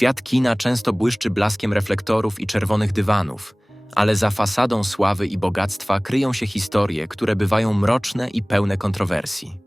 Świat kina często błyszczy blaskiem reflektorów i czerwonych dywanów, ale za fasadą sławy i bogactwa kryją się historie, które bywają mroczne i pełne kontrowersji.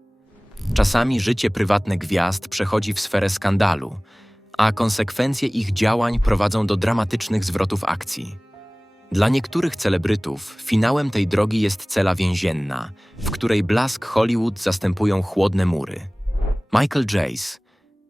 Czasami życie prywatne gwiazd przechodzi w sferę skandalu, a konsekwencje ich działań prowadzą do dramatycznych zwrotów akcji. Dla niektórych celebrytów finałem tej drogi jest cela więzienna, w której blask Hollywood zastępują chłodne mury. Michael Jace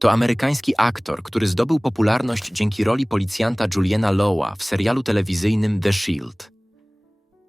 to amerykański aktor, który zdobył popularność dzięki roli policjanta Juliana Lowa w serialu telewizyjnym The Shield.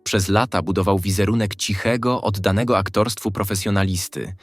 Przez lata budował wizerunek cichego, oddanego aktorstwu profesjonalisty,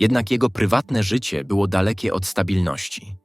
jednak jego prywatne życie było dalekie od stabilności.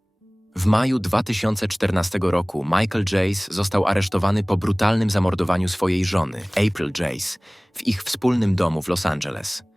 W maju 2014 roku Michael Jace został aresztowany po brutalnym zamordowaniu swojej żony, April Jace, w ich wspólnym domu w Los Angeles.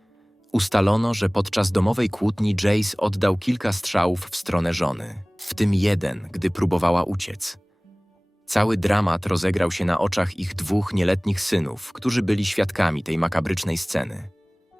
Ustalono, że podczas domowej kłótni Jace oddał kilka strzałów w stronę żony, w tym jeden, gdy próbowała uciec. Cały dramat rozegrał się na oczach ich dwóch nieletnich synów, którzy byli świadkami tej makabrycznej sceny.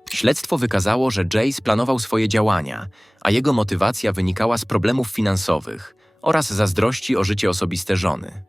Śledztwo wykazało, że Jace planował swoje działania, a jego motywacja wynikała z problemów finansowych oraz zazdrości o życie osobiste żony.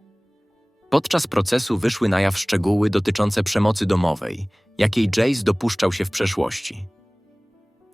Podczas procesu wyszły na jaw szczegóły dotyczące przemocy domowej, jakiej Jace dopuszczał się w przeszłości.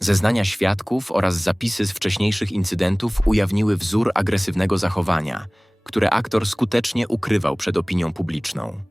Zeznania świadków oraz zapisy z wcześniejszych incydentów ujawniły wzór agresywnego zachowania, które aktor skutecznie ukrywał przed opinią publiczną.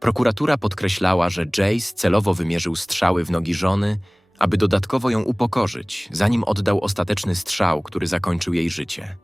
Prokuratura podkreślała, że Jace celowo wymierzył strzały w nogi żony, aby dodatkowo ją upokorzyć, zanim oddał ostateczny strzał, który zakończył jej życie.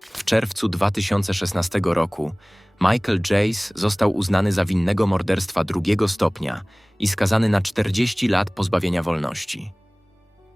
W czerwcu 2016 roku Michael Jace został uznany za winnego morderstwa drugiego stopnia i skazany na 40 lat pozbawienia wolności.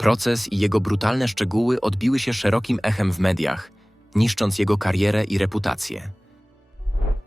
Proces i jego brutalne szczegóły odbiły się szerokim echem w mediach, niszcząc jego karierę i reputację.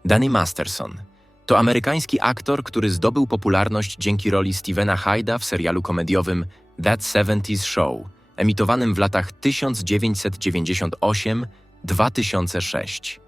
Danny Masterson to amerykański aktor, który zdobył popularność dzięki roli Stevena Hyda w serialu komediowym That 70s Show, emitowanym w latach 1998-2006.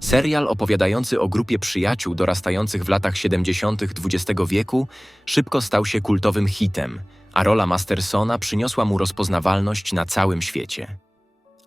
Serial opowiadający o grupie przyjaciół dorastających w latach 70. XX wieku szybko stał się kultowym hitem, a rola Mastersona przyniosła mu rozpoznawalność na całym świecie.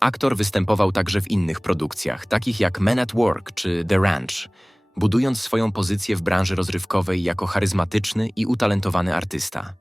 Aktor występował także w innych produkcjach, takich jak Men at Work czy The Ranch, budując swoją pozycję w branży rozrywkowej jako charyzmatyczny i utalentowany artysta.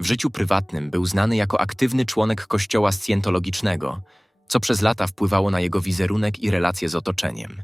W życiu prywatnym był znany jako aktywny członek kościoła scjentologicznego, co przez lata wpływało na jego wizerunek i relacje z otoczeniem.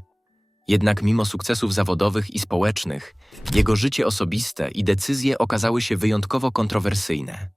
Jednak mimo sukcesów zawodowych i społecznych, jego życie osobiste i decyzje okazały się wyjątkowo kontrowersyjne.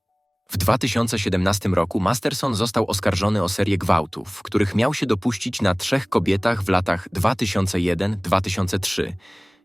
W 2017 roku Masterson został oskarżony o serię gwałtów, których miał się dopuścić na trzech kobietach w latach 2001-2003,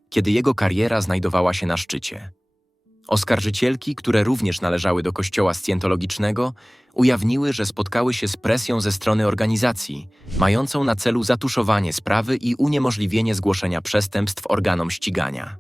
kiedy jego kariera znajdowała się na szczycie. Oskarżycielki, które również należały do kościoła scjentologicznego, ujawniły, że spotkały się z presją ze strony organizacji, mającą na celu zatuszowanie sprawy i uniemożliwienie zgłoszenia przestępstw organom ścigania.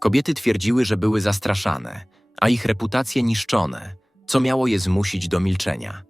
Kobiety twierdziły, że były zastraszane, a ich reputacje niszczone, co miało je zmusić do milczenia.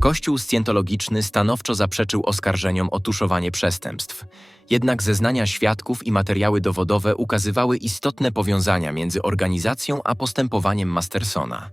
Kościół scjentologiczny stanowczo zaprzeczył oskarżeniom o tuszowanie przestępstw, jednak zeznania świadków i materiały dowodowe ukazywały istotne powiązania między organizacją a postępowaniem Mastersona.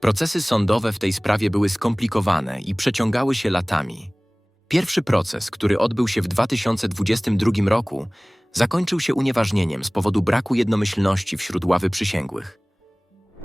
Procesy sądowe w tej sprawie były skomplikowane i przeciągały się latami. Pierwszy proces, który odbył się w 2022 roku, zakończył się unieważnieniem z powodu braku jednomyślności wśród ławy przysięgłych.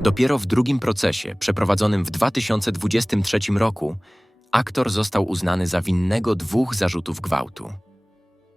Dopiero w drugim procesie, przeprowadzonym w 2023 roku, aktor został uznany za winnego dwóch zarzutów gwałtu.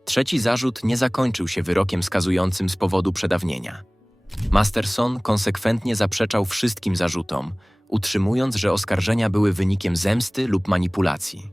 Trzeci zarzut nie zakończył się wyrokiem skazującym z powodu przedawnienia. Masterson konsekwentnie zaprzeczał wszystkim zarzutom, utrzymując, że oskarżenia były wynikiem zemsty lub manipulacji.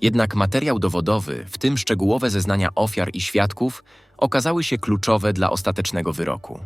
Jednak materiał dowodowy, w tym szczegółowe zeznania ofiar i świadków, okazały się kluczowe dla ostatecznego wyroku.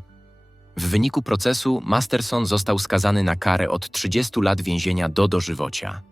W wyniku procesu Masterson został skazany na karę od 30 lat więzienia do dożywocia.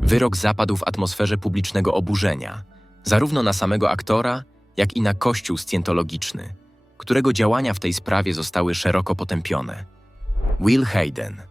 Wyrok zapadł w atmosferze publicznego oburzenia, zarówno na samego aktora, jak i na kościół scjentologiczny, którego działania w tej sprawie zostały szeroko potępione. Will Hayden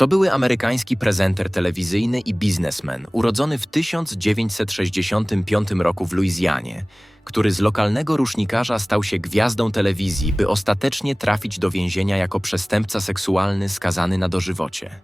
to były amerykański prezenter telewizyjny i biznesmen, urodzony w 1965 roku w Luizjanie, który z lokalnego rusznikarza stał się gwiazdą telewizji, by ostatecznie trafić do więzienia jako przestępca seksualny skazany na dożywocie.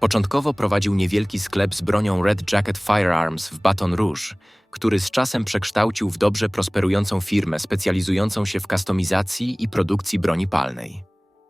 Początkowo prowadził niewielki sklep z bronią Red Jacket Firearms w Baton Rouge, który z czasem przekształcił w dobrze prosperującą firmę specjalizującą się w kustomizacji i produkcji broni palnej.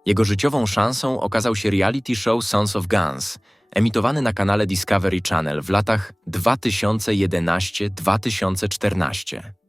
Jego życiową szansą okazał się reality show Sons of Guns, emitowany na kanale Discovery Channel w latach 2011-2014.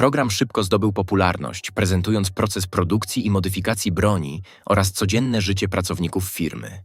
Program szybko zdobył popularność, prezentując proces produkcji i modyfikacji broni oraz codzienne życie pracowników firmy.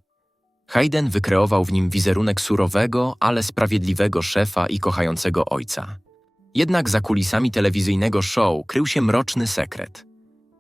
Hayden wykreował w nim wizerunek surowego, ale sprawiedliwego szefa i kochającego ojca. Jednak za kulisami telewizyjnego show krył się mroczny sekret.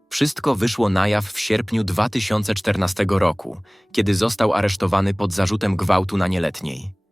Wszystko wyszło na jaw w sierpniu 2014 roku, kiedy został aresztowany pod zarzutem gwałtu na nieletniej.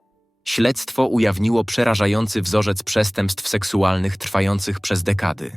Śledztwo ujawniło przerażający wzorzec przestępstw seksualnych trwających przez dekady.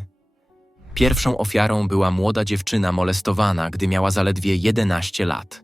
Pierwszą ofiarą była młoda dziewczyna molestowana, gdy miała zaledwie 11 lat.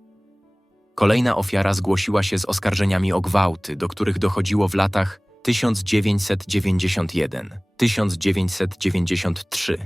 Kolejna ofiara zgłosiła się z oskarżeniami o gwałty, do których dochodziło w latach 1991-1993,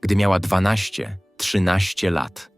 gdy miała 12-13 lat.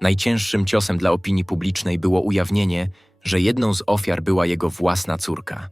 Najcięższym ciosem dla opinii publicznej było ujawnienie, że jedną z ofiar była jego własna córka.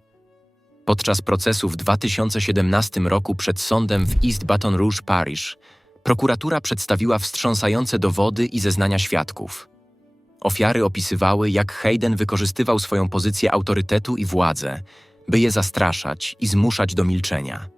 Podczas procesu w 2017 roku przed sądem w East Baton Rouge Parish prokuratura przedstawiła wstrząsające dowody i zeznania świadków. Ofiary opisywały, jak Hayden wykorzystywał swoją pozycję autorytetu i władzę, by je zastraszać i zmuszać do milczenia.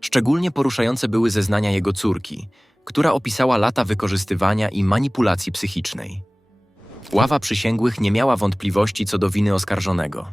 Szczególnie poruszające były zeznania jego córki, która opisała lata wykorzystywania i manipulacji psychicznej. Ława przysięgłych nie miała wątpliwości co do winy oskarżonego.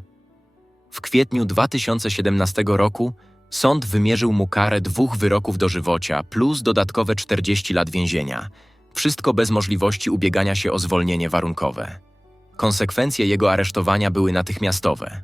W kwietniu 2017 roku sąd wymierzył mu karę dwóch wyroków dożywocia plus dodatkowe 40 lat więzienia, wszystko bez możliwości ubiegania się o zwolnienie warunkowe. Konsekwencje jego aresztowania były natychmiastowe.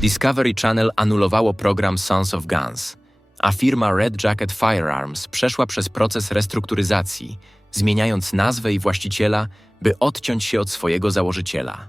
Discovery Channel anulowało program Sons of Guns, a firma Red Jacket Firearms przeszła przez proces restrukturyzacji, zmieniając nazwę i właściciela, by odciąć się od swojego założyciela.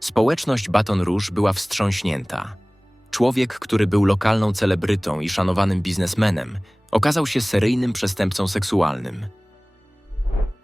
Społeczność Baton Rouge była wstrząśnięta. Człowiek, który był lokalną celebrytą i szanowanym biznesmenem, okazał się seryjnym przestępcą seksualnym.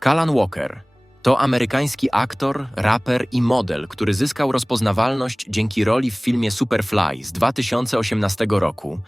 Callan Walker to amerykański aktor, raper i model, który zyskał rozpoznawalność dzięki roli w filmie Superfly z 2018 roku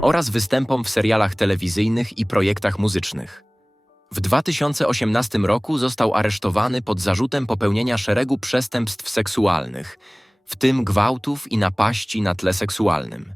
oraz występom w serialach telewizyjnych i projektach muzycznych. W 2018 roku został aresztowany pod zarzutem popełnienia szeregu przestępstw seksualnych, w tym gwałtów i napaści na tle seksualnym.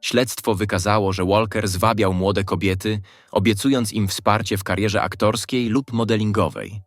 Śledztwo wykazało, że Walker zwabiał młode kobiety, obiecując im wsparcie w karierze aktorskiej lub modelingowej,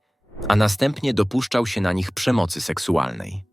a następnie dopuszczał się na nich przemocy seksualnej.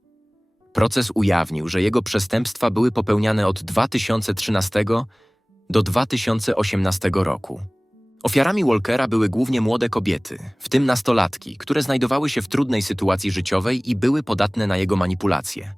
Proces ujawnił, że jego przestępstwa były popełniane od 2013 do 2018 roku. Ofiarami Walkera były głównie młode kobiety, w tym nastolatki, które znajdowały się w trudnej sytuacji życiowej i były podatne na jego manipulacje.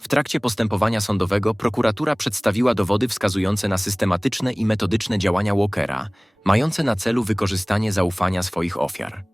W trakcie postępowania sądowego prokuratura przedstawiła dowody wskazujące na systematyczne i metodyczne działania Walkera, mające na celu wykorzystanie zaufania swoich ofiar.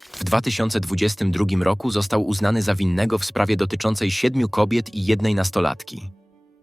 W 2022 roku został uznany za winnego w sprawie dotyczącej siedmiu kobiet i jednej nastolatki.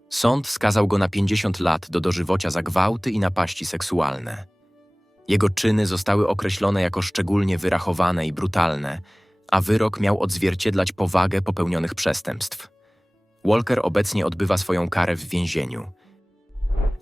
Sąd skazał go na 50 lat do dożywocia za gwałty i napaści seksualne. Jego czyny zostały określone jako szczególnie wyrachowane i brutalne, a wyrok miał odzwierciedlać powagę popełnionych przestępstw. Walker obecnie odbywa swoją karę w więzieniu.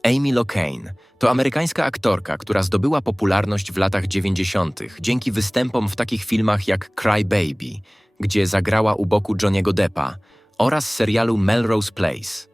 Amy Locane to amerykańska aktorka, która zdobyła popularność w latach 90. dzięki występom w takich filmach jak Cry Baby, gdzie zagrała u boku Johniego Deppa, oraz serialu Melrose Place.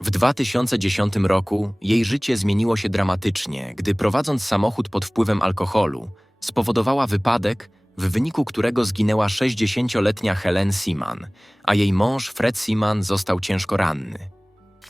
W 2010 roku jej życie zmieniło się dramatycznie, gdy prowadząc samochód pod wpływem alkoholu, spowodowała wypadek, w wyniku którego zginęła 60-letnia Helen Seaman, a jej mąż Fred Seaman został ciężko ranny.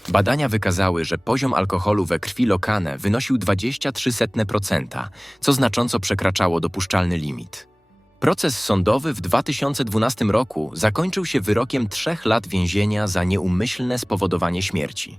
Badania wykazały, że poziom alkoholu we krwi Lokane wynosił 23%, co znacząco przekraczało dopuszczalny limit. Proces sądowy w 2012 roku zakończył się wyrokiem trzech lat więzienia za nieumyślne spowodowanie śmierci.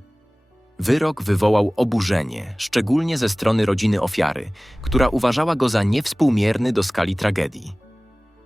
Wyrok wywołał oburzenie, szczególnie ze strony rodziny ofiary, która uważała go za niewspółmierny do skali tragedii.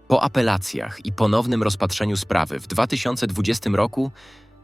Po apelacjach i ponownym rozpatrzeniu sprawy w 2020 roku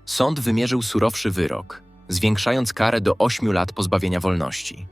sąd wymierzył surowszy wyrok, zwiększając karę do 8 lat pozbawienia wolności.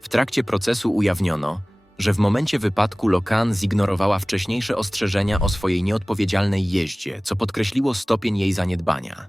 W trakcie procesu ujawniono, że w momencie wypadku Lokan zignorowała wcześniejsze ostrzeżenia o swojej nieodpowiedzialnej jeździe, co podkreśliło stopień jej zaniedbania.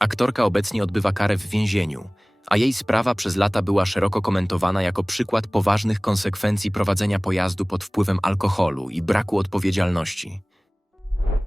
Aktorka obecnie odbywa karę w więzieniu, a jej sprawa przez lata była szeroko komentowana jako przykład poważnych konsekwencji prowadzenia pojazdu pod wpływem alkoholu i braku odpowiedzialności.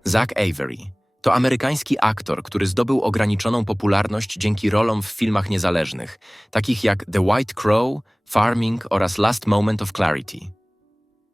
Zach Avery to amerykański aktor, który zdobył ograniczoną popularność dzięki rolom w filmach niezależnych, takich jak The White Crow, Farming oraz Last Moment of Clarity.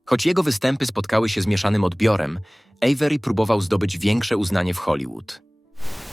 Choć jego występy spotkały się z mieszanym odbiorem, Avery próbował zdobyć większe uznanie w Hollywood.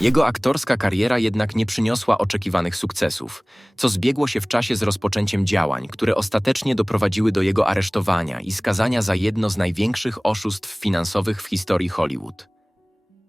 Jego aktorska kariera jednak nie przyniosła oczekiwanych sukcesów, co zbiegło się w czasie z rozpoczęciem działań, które ostatecznie doprowadziły do jego aresztowania i skazania za jedno z największych oszustw finansowych w historii Hollywood.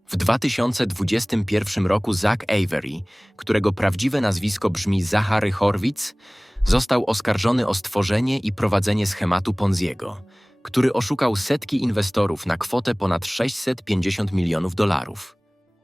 W 2021 roku Zach Avery, którego prawdziwe nazwisko brzmi Zachary Horwitz, został oskarżony o stworzenie i prowadzenie schematu Ponziego, który oszukał setki inwestorów na kwotę ponad 650 milionów dolarów.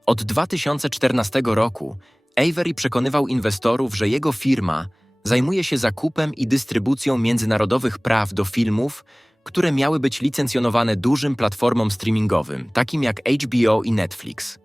Od 2014 roku Avery przekonywał inwestorów, że jego firma zajmuje się zakupem i dystrybucją międzynarodowych praw do filmów, które miały być licencjonowane dużym platformom streamingowym, takim jak HBO i Netflix.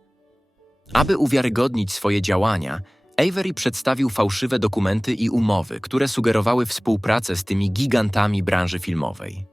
Aby uwiarygodnić swoje działania, Avery przedstawił fałszywe dokumenty i umowy, które sugerowały współpracę z tymi gigantami branży filmowej.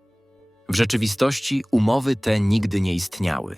W rzeczywistości umowy te nigdy nie istniały.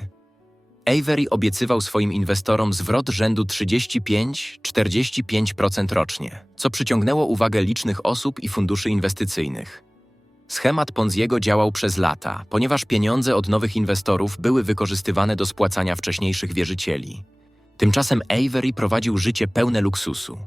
Avery obiecywał swoim inwestorom zwrot rzędu 35-45% rocznie, co przyciągnęło uwagę licznych osób i funduszy inwestycyjnych. Schemat Ponziego działał przez lata, ponieważ pieniądze od nowych inwestorów były wykorzystywane do spłacania wcześniejszych wierzycieli. Tymczasem Avery prowadził życie pełne luksusu.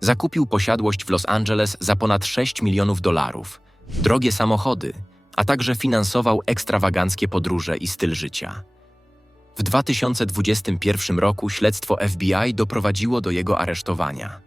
Zakupił posiadłość w Los Angeles za ponad 6 milionów dolarów, drogie samochody, a także finansował ekstrawaganckie podróże i styl życia. W 2021 roku śledztwo FBI doprowadziło do jego aresztowania.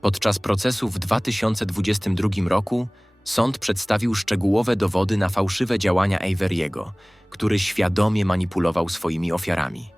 Podczas procesu w 2022 roku sąd przedstawił szczegółowe dowody na fałszywe działania Avery'ego, który świadomie manipulował swoimi ofiarami.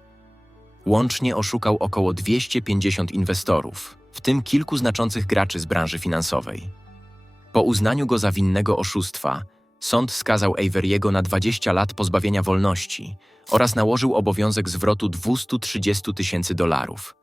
Łącznie oszukał około 250 inwestorów, w tym kilku znaczących graczy z branży finansowej. Po uznaniu go za winnego oszustwa, sąd skazał Avery'ego na 20 lat pozbawienia wolności oraz nałożył obowiązek zwrotu 230 tysięcy dolarów.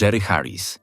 Jerry Harris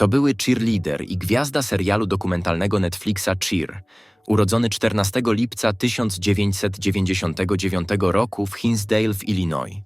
to były cheerleader i gwiazda serialu dokumentalnego Netflixa Cheer, urodzony 14 lipca 1999 roku w Hinsdale w Illinois.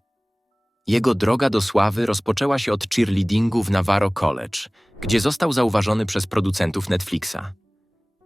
Jego droga do sławy rozpoczęła się od cheerleadingu w Navarro College, gdzie został zauważony przez producentów Netflixa.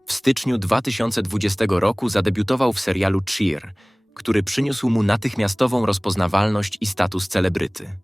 W styczniu 2020 roku zadebiutował w serialu Cheer, który przyniósł mu natychmiastową rozpoznawalność i status celebryty.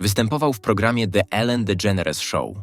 Występował w programie The Ellen DeGeneres Show.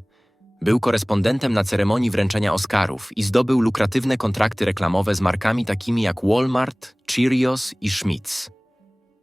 Był korespondentem na ceremonii wręczenia Oscarów i zdobył lukratywne kontrakty reklamowe z markami takimi jak Walmart, Cheerios i Schmitz.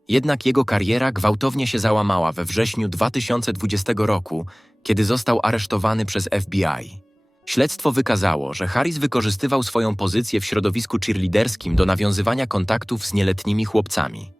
Jednak jego kariera gwałtownie się załamała we wrześniu 2020 roku, kiedy został aresztowany przez FBI. Śledztwo wykazało, że Harris wykorzystywał swoją pozycję w środowisku cheerleaderskim do nawiązywania kontaktów z nieletnimi chłopcami.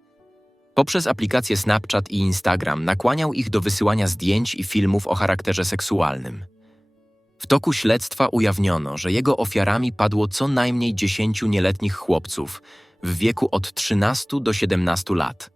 Poprzez aplikacje Snapchat i Instagram nakłaniał ich do wysyłania zdjęć i filmów o charakterze seksualnym. W toku śledztwa ujawniono, że jego ofiarami padło co najmniej 10 nieletnich chłopców w wieku od 13 do 17 lat.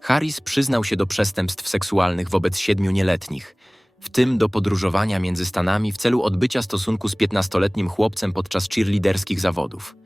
Harris przyznał się do przestępstw seksualnych wobec siedmiu nieletnich, w tym do podróżowania między Stanami w celu odbycia stosunku z 15-letnim chłopcem podczas cheerleaderskich zawodów.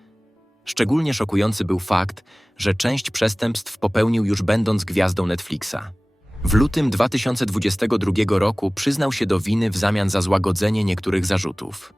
Szczególnie szokujący był fakt, że część przestępstw popełnił już będąc gwiazdą Netflixa. W lutym 2022 roku przyznał się do winy w zamian za złagodzenie niektórych zarzutów.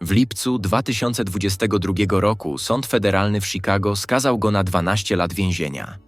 W lipcu 2022 roku Sąd Federalny w Chicago skazał go na 12 lat więzienia.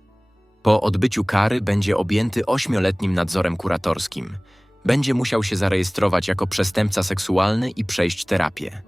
Po odbyciu kary będzie objęty ośmioletnim nadzorem kuratorskim. Będzie musiał się zarejestrować jako przestępca seksualny i przejść terapię.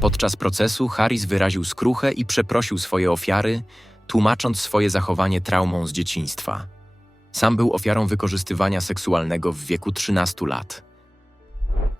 Podczas procesu Harris wyraził skruchę i przeprosił swoje ofiary, tłumacząc swoje zachowanie traumą z dzieciństwa. Sam był ofiarą wykorzystywania seksualnego w wieku 13 lat.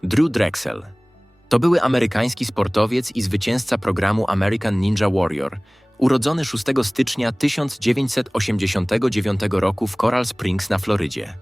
Drew Drexel to były amerykański sportowiec i zwycięzca programu American Ninja Warrior, urodzony 6 stycznia 1989 roku w Coral Springs na Florydzie.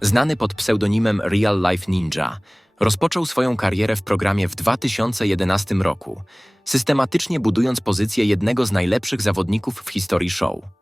Znany pod pseudonimem Real Life Ninja, rozpoczął swoją karierę w programie w 2011 roku, systematycznie budując pozycję jednego z najlepszych zawodników w historii show.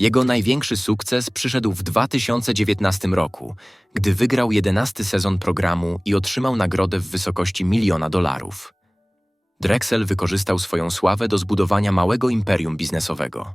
Jego największy sukces przyszedł w 2019 roku, gdy wygrał 11 sezon programu i otrzymał nagrodę w wysokości miliona dolarów. Drexel wykorzystał swoją sławę do zbudowania małego imperium biznesowego.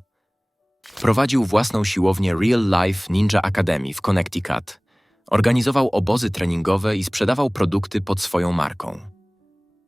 Prowadził własną siłownię Real Life Ninja Academy w Connecticut. Organizował obozy treningowe i sprzedawał produkty pod swoją marką.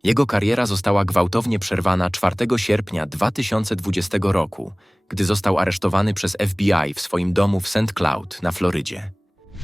Jego kariera została gwałtownie przerwana 4 sierpnia 2020 roku, gdy został aresztowany przez FBI w swoim domu w St. Cloud na Florydzie.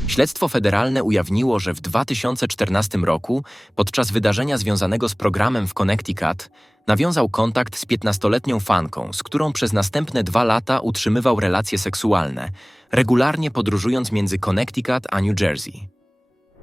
Śledztwo federalne ujawniło, że w 2014 roku, podczas wydarzenia związanego z programem w Connecticut, nawiązał kontakt z 15-letnią fanką, z którą przez następne dwa lata utrzymywał relacje seksualne, regularnie podróżując między Connecticut a New Jersey.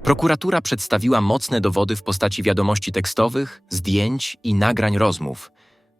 Prokuratura przedstawiła mocne dowody w postaci wiadomości tekstowych, zdjęć i nagrań rozmów,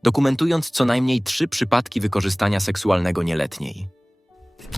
dokumentując co najmniej trzy przypadki wykorzystania seksualnego nieletniej.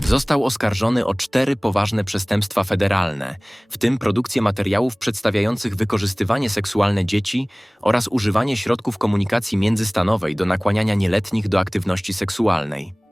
Został oskarżony o cztery poważne przestępstwa federalne, w tym produkcję materiałów przedstawiających wykorzystywanie seksualne dzieci oraz używanie środków komunikacji międzystanowej do nakłaniania nieletnich do aktywności seksualnej.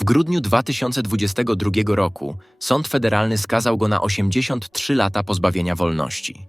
W grudniu 2022 roku sąd federalny skazał go na 83 lata pozbawienia wolności.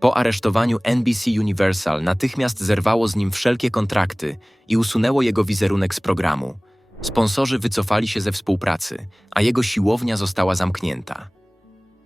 Po aresztowaniu NBC Universal natychmiast zerwało z nim wszelkie kontrakty i usunęło jego wizerunek z programu. Sponsorzy wycofali się ze współpracy, a jego siłownia została zamknięta.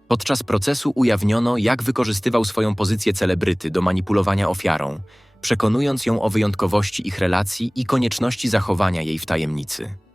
Podczas procesu ujawniono, jak wykorzystywał swoją pozycję celebryty do manipulowania ofiarą, przekonując ją o wyjątkowości ich relacji i konieczności zachowania jej w tajemnicy.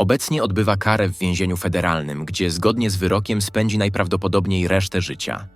Obecnie odbywa karę w więzieniu federalnym, gdzie zgodnie z wyrokiem spędzi najprawdopodobniej resztę życia.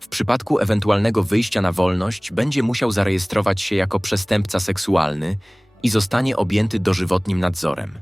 W przypadku ewentualnego wyjścia na wolność będzie musiał zarejestrować się jako przestępca seksualny i zostanie objęty dożywotnim nadzorem.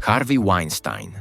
Harvey Weinstein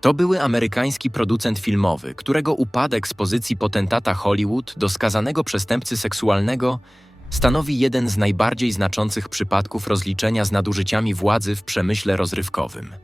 to były amerykański producent filmowy, którego upadek z pozycji potentata Hollywood do skazanego przestępcy seksualnego stanowi jeden z najbardziej znaczących przypadków rozliczenia z nadużyciami władzy w przemyśle rozrywkowym.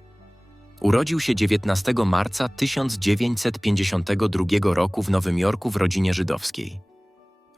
Urodził się 19 marca 1952 roku w Nowym Jorku w rodzinie żydowskiej.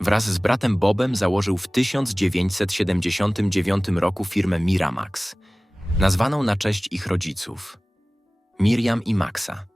Wraz z bratem Bobem założył w 1979 roku firmę Miramax, nazwaną na cześć ich rodziców Miriam i Maxa.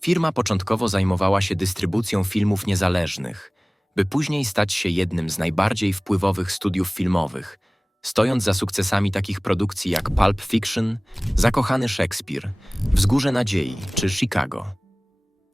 Firma początkowo zajmowała się dystrybucją filmów niezależnych, by później stać się jednym z najbardziej wpływowych studiów filmowych, stojąc za sukcesami takich produkcji jak Pulp Fiction, Zakochany Szekspir, Wzgórze Nadziei czy Chicago.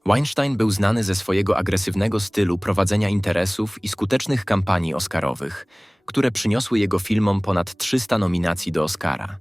Weinstein był znany ze swojego agresywnego stylu prowadzenia interesów i skutecznych kampanii oscarowych, które przyniosły jego filmom ponad 300 nominacji do Oscara.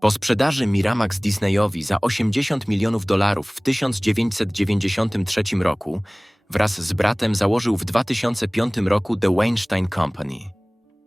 Po sprzedaży Miramax Disneyowi za 80 milionów dolarów w 1993 roku, wraz z bratem założył w 2005 roku The Weinstein Company.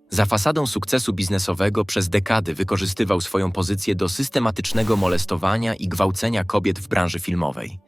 Za fasadą sukcesu biznesowego przez dekady wykorzystywał swoją pozycję do systematycznego molestowania i gwałcenia kobiet w branży filmowej.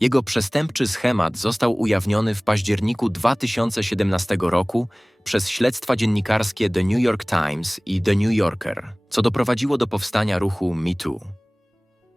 Jego przestępczy schemat został ujawniony w październiku 2017 roku przez śledztwa dziennikarskie The New York Times i The New Yorker, co doprowadziło do powstania ruchu MeToo.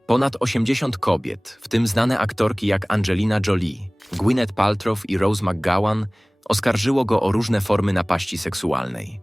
Ponad 80 kobiet, w tym znane aktorki jak Angelina Jolie, Gwyneth Paltrow i Rose McGowan, oskarżyło go o różne formy napaści seksualnej.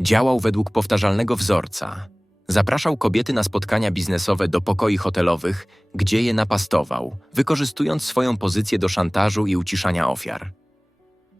Działał według powtarzalnego wzorca. Zapraszał kobiety na spotkania biznesowe do pokoi hotelowych, gdzie je napastował, wykorzystując swoją pozycję do szantażu i uciszania ofiar.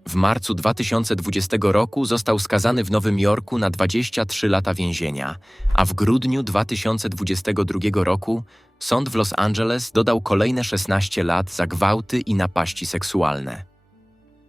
W marcu 2020 roku został skazany w Nowym Jorku na 23 lata więzienia, a w grudniu 2022 roku sąd w Los Angeles dodał kolejne 16 lat za gwałty i napaści seksualne.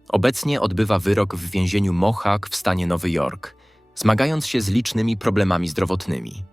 Obecnie odbywa wyrok w więzieniu Mohawk w stanie Nowy Jork, zmagając się z licznymi problemami zdrowotnymi.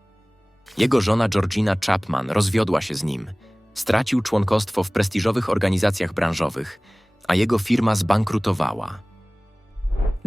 Jego żona Georgina Chapman rozwiodła się z nim, stracił członkostwo w prestiżowych organizacjach branżowych, a jego firma zbankrutowała.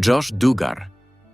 Josh Duggar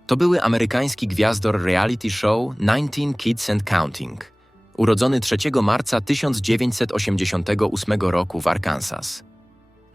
to były amerykański gwiazdor reality show 19 Kids and Counting, urodzony 3 marca 1988 roku w Arkansas.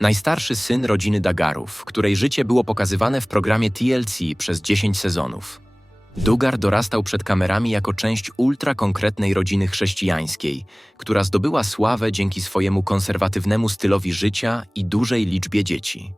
Najstarszy syn rodziny Dagarów, której życie było pokazywane w programie TLC przez 10 sezonów. Dugar dorastał przed kamerami jako część ultrakonkretnej rodziny chrześcijańskiej, która zdobyła sławę dzięki swojemu konserwatywnemu stylowi życia i dużej liczbie dzieci.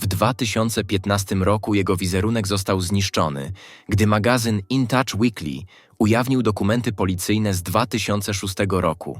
W 2015 roku jego wizerunek został zniszczony, gdy magazyn In Touch Weekly ujawnił dokumenty policyjne z 2006 roku,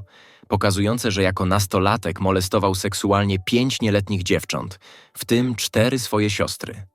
pokazujące, że jako nastolatek molestował seksualnie pięć nieletnich dziewcząt, w tym cztery swoje siostry.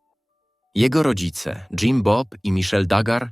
Jego rodzice, Jim Bob i Michelle Duggar,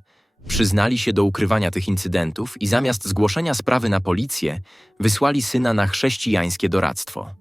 przyznali się do ukrywania tych incydentów i zamiast zgłoszenia sprawy na policję, wysłali syna na chrześcijańskie doradztwo.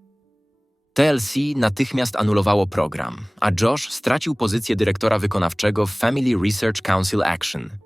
TLC natychmiast anulowało program, a Josh stracił pozycję dyrektora wykonawczego w Family Research Council Action.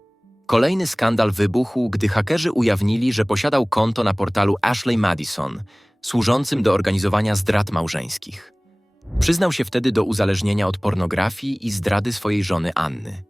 Kolejny skandal wybuchł, gdy hakerzy ujawnili, że posiadał konto na portalu Ashley Madison, służącym do organizowania zdrad małżeńskich. Przyznał się wtedy do uzależnienia od pornografii i zdrady swojej żony Anny.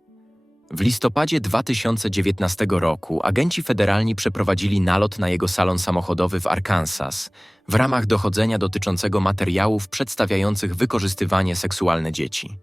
W listopadzie 2019 roku agenci federalni przeprowadzili nalot na jego salon samochodowy w Arkansas w ramach dochodzenia dotyczącego materiałów przedstawiających wykorzystywanie seksualne dzieci.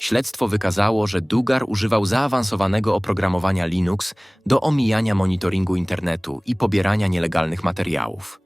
Śledztwo wykazało, że Dugar używał zaawansowanego oprogramowania Linux do omijania monitoringu internetu i pobierania nielegalnych materiałów.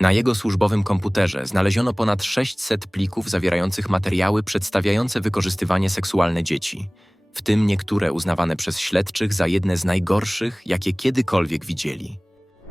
Na jego służbowym komputerze znaleziono ponad 600 plików zawierających materiały przedstawiające wykorzystywanie seksualne dzieci, w tym niektóre uznawane przez śledczych za jedne z najgorszych, jakie kiedykolwiek widzieli.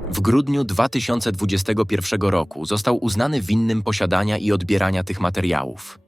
W grudniu 2021 roku został uznany winnym posiadania i odbierania tych materiałów.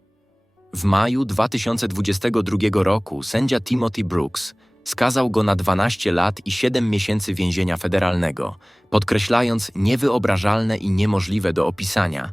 W maju 2022 roku sędzia Timothy Brooks skazał go na 12 lat i 7 miesięcy więzienia federalnego, podkreślając niewyobrażalne i niemożliwe do opisania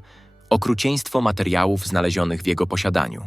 okrucieństwo materiałów znalezionych w jego posiadaniu.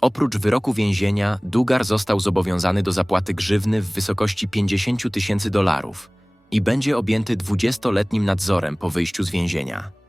Oprócz wyroku więzienia, Dugar został zobowiązany do zapłaty grzywny w wysokości 50 tysięcy dolarów i będzie objęty 20-letnim nadzorem po wyjściu z więzienia.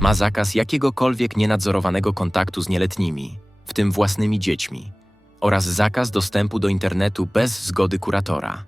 Ma zakaz jakiegokolwiek nienadzorowanego kontaktu z nieletnimi, w tym własnymi dziećmi, oraz zakaz dostępu do internetu bez zgody kuratora.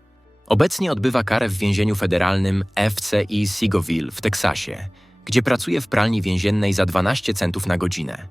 Obecnie odbywa karę w więzieniu federalnym FCI Seagoville w Teksasie, gdzie pracuje w pralni więziennej za 12 centów na godzinę.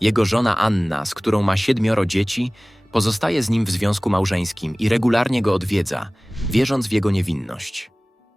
Jego żona Anna, z którą ma siedmioro dzieci, pozostaje z nim w związku małżeńskim i regularnie go odwiedza, wierząc w jego niewinność.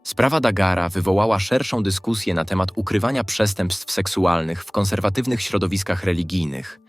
Sprawa Dagara wywołała szerszą dyskusję na temat ukrywania przestępstw seksualnych w konserwatywnych środowiskach religijnych,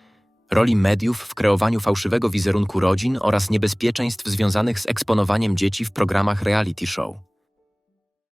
roli mediów w kreowaniu fałszywego wizerunku rodzin oraz niebezpieczeństw związanych z eksponowaniem dzieci w programach reality show.